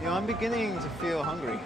You know, I'm beginning to feel hungry.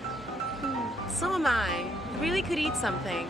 So am I. Really could eat something.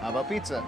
How about pizza?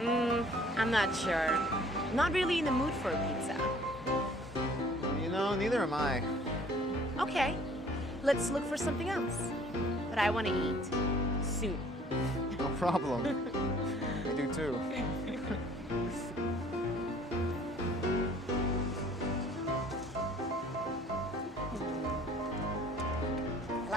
Mm, I'm not sure. Not really in the mood for a pizza. You know, neither am I. Okay, let's look for something else. But I want to eat. Soon. No problem. I do too.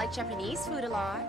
like Japanese food a lot.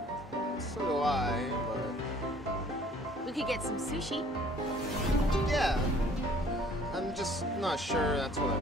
So do I, We could get some sushi. yeah. I'm just not sure that's what I